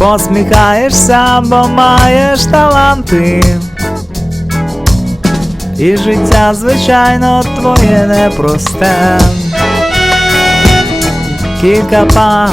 посміхаєшся, бо маєш таланти. І життя, звичайно, твоє непросте. Кілька па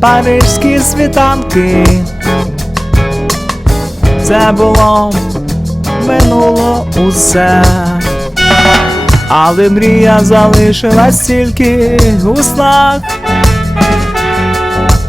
парижські світанки. Це було минуло усе. Але мрія залишилась тільки у снах.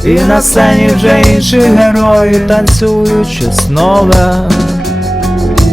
І на сцені вже інші герої танцюють щось нове.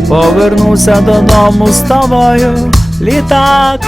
Повернуся додому з тобою, літак.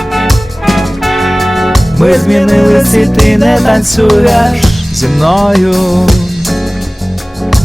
Ми змінились і ти не танцюєш зі мною.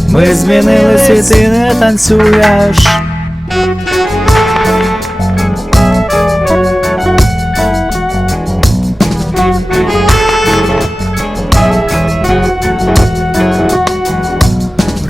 Ми змінились і ти не танцюєш.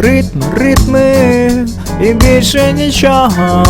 Ритм, ритми і більше нічого.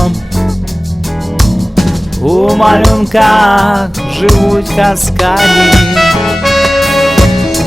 У малюнках живуть каскаді.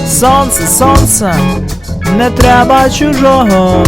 Сонце, сонце, не треба чужого.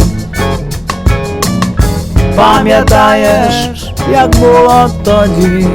Пам'ятаєш, як було тоді,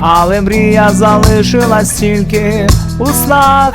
але мрія залишилась тільки у снах.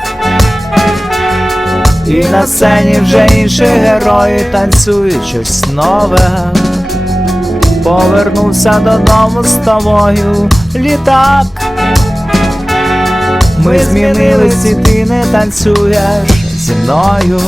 І на сцені вже інші герої танцюють щось нове. Повернувся додому з тобою літак. Ми змінились і ти не танцюєш зі мною.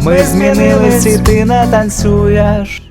Ми змінились і ти не танцюєш.